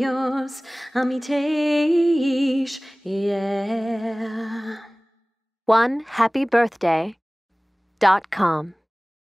yours, Amitesh, yeah. One happy birthday dot com.